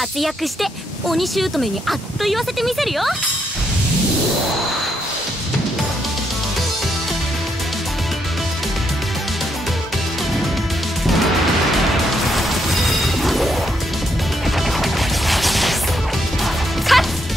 活躍して鬼姑にあっと言わせてみせるよ。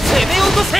攻め落とせ。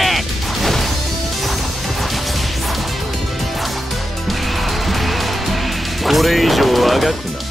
これ以上あがくな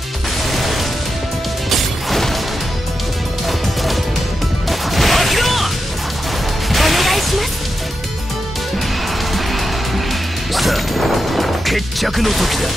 さあ決着の時だ。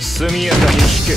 速やかに引け。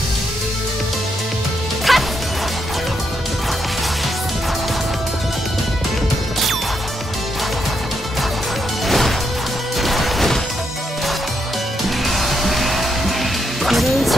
これ以上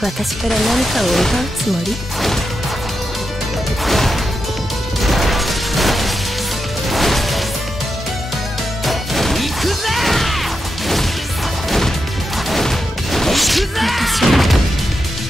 私から何かを奪うつもり？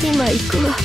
今行くわ。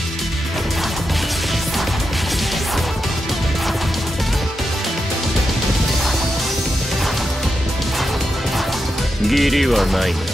義理はない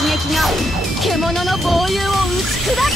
がこの一撃が獣の防御を打ち砕く。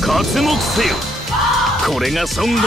刮目せよ。これが孫悟の軍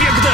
略だ。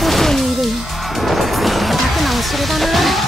どこにいるの贅沢なお城だな。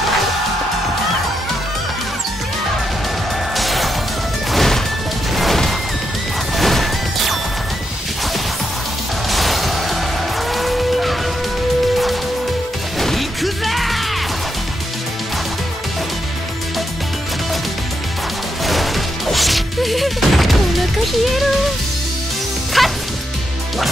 お腹冷える。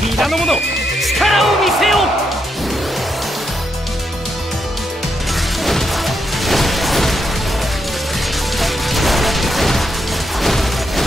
皆の者力を見せよ。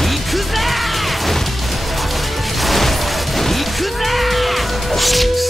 行くぜ。行くぜ。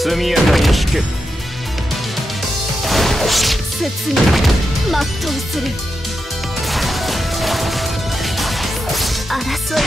速やかに引け。切に全うする。争いは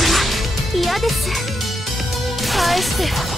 嫌です。返して。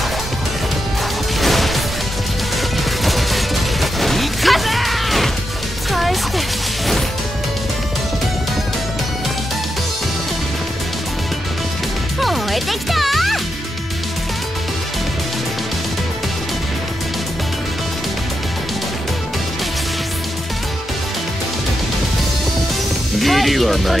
義理はない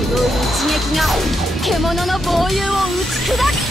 この一撃が獣の防御を打ち砕く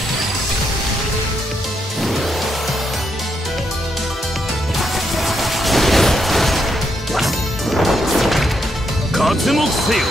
目せよ。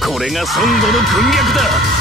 これが孫悟の軍略だ。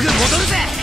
ぐ戻るぜ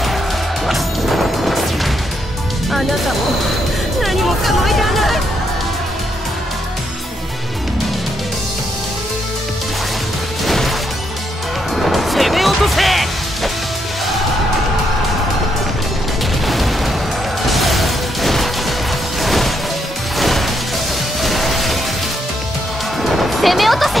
攻め落とせ。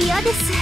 嫌です。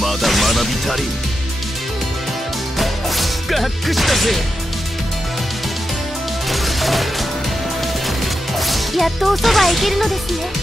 まだ学び足りん。がっくしたぜ。やっとおそばへ行けるのですね。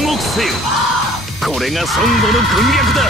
刮目せよ。これが孫悟の軍略だ。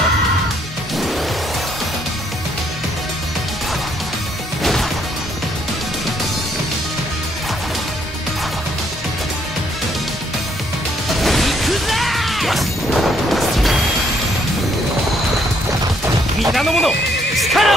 皆の者力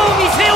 を見せよ。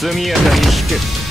速やかに引け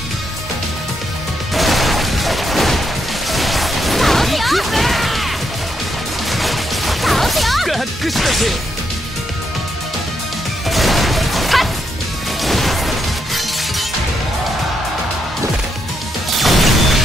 すよ倒すよ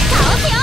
倒すよ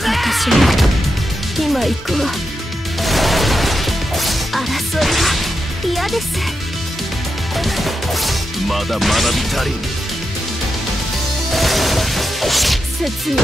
私も今行くわ争いは嫌ですまだ学びたり切に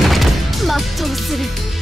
とうする。